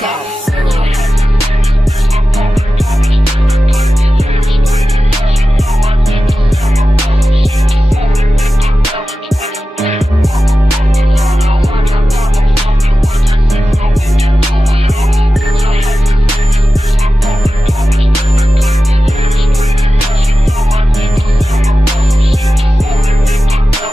Go.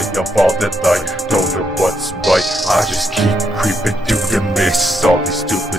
light up all the light Don't know what's right. I just keep creeping through the mist All these stupid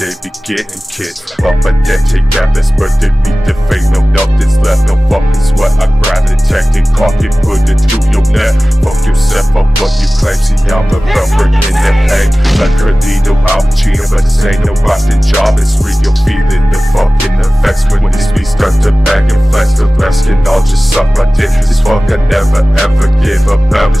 getting kids. Up a decade gap, this birthday beat the fake, no nothing's left, no fucking sweat. I grab the tech and cock it, put it through your neck. Fuck yourself, fuck what you claim. See, I'm a rubber in the pain. Like a needle out cheating, but this ain't no rotten job. It's real, feeling the fucking effects when this beat start to bang and flex. The rest can all just suck my dick. This fuck I never ever give up. I'm a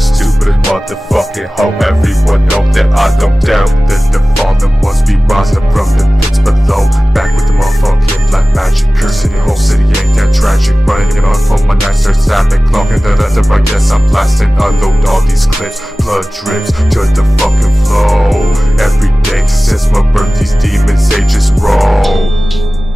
stupid motherfucking hoe. Everyone know that I don't down. That the fallen ones be rising from the pits below. Back with the motherfucking black magic. Cursing the whole city ain't that tragic. Running it on for my nights, there's Sabbath clock and the leather. I guess I'm blasting. Unload all these clips. Blood drips to the fucking flow. Every day since my birth, these demons they just roll.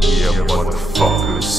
Yeah, motherfuckers.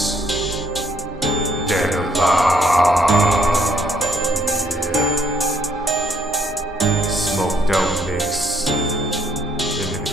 Dead alive.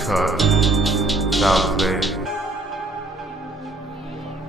The cut. Foul Play.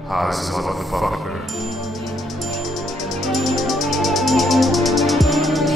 High as motherfucker.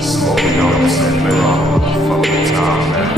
Smoking on the same all motherfucking time, man.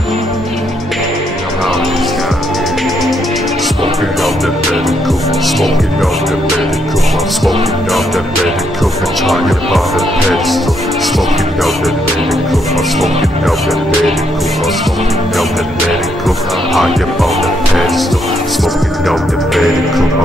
You know how this got here. Smoking on the medical, smoking on the medical. I'm smoking on the medical, I'm trying on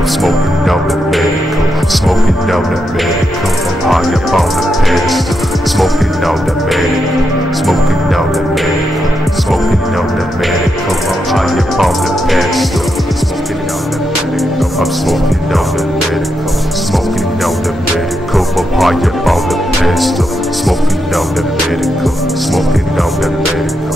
smoking on the medical. Smoking on the medical, I'm high up on the pedestal. Smoking on the medical, smoking on the medical. Smoking on the medical, I'm high up on the pedestal. Smoking on the medical, I'm smoking on the medical. Smoking on the medical, I'm high up on the pedestal. Smoking on the medical, smoking on the medical.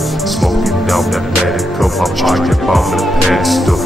Smoking on the medical, I'm high up on the pedestal.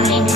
Thank